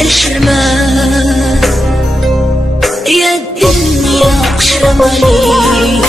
الحرمان يا الدنيا حرماني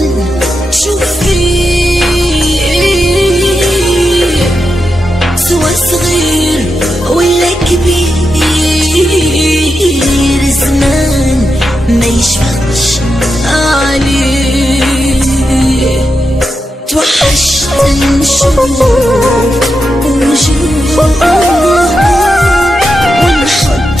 ونشط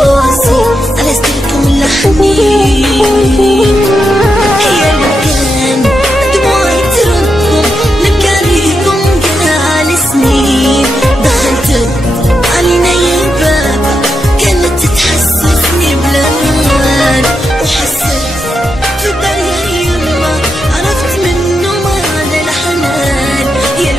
راسي على ستيكم لحني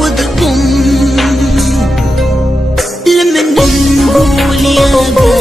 وجودكم لما نقول يا بلاد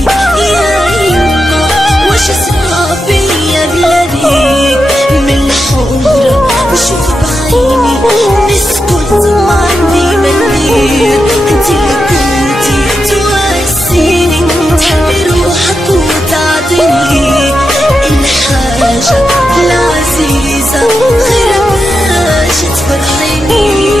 عزيزة غير ما شتفرحيني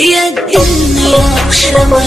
يا الدنيا محرمة